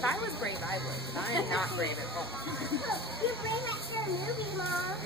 If I was brave, I would. But I am not brave at all. You bring that to a movie, Mom.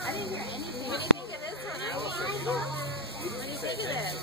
I didn't hear anything. What do you think of this one? I What do you think of this?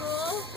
Cool.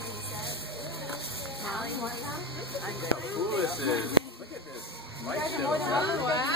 Molly, you want some? I'm. How cool this is. Look at this. Light show. Oh, wow.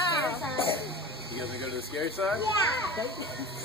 You guys want to go to the scary side? Yeah.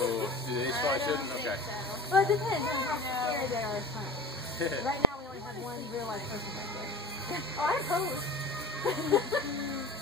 Oh, do they spot shouldn't? Okay. Well, it depends on how scary they are at times. Right now, we real oh, I hope.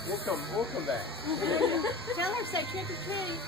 we'll come, we'll come back. Tell her, say trick or treat.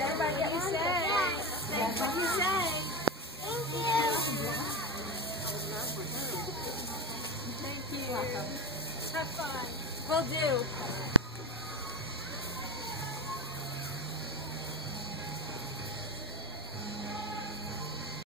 Everybody Thank you. Have fun. Will do.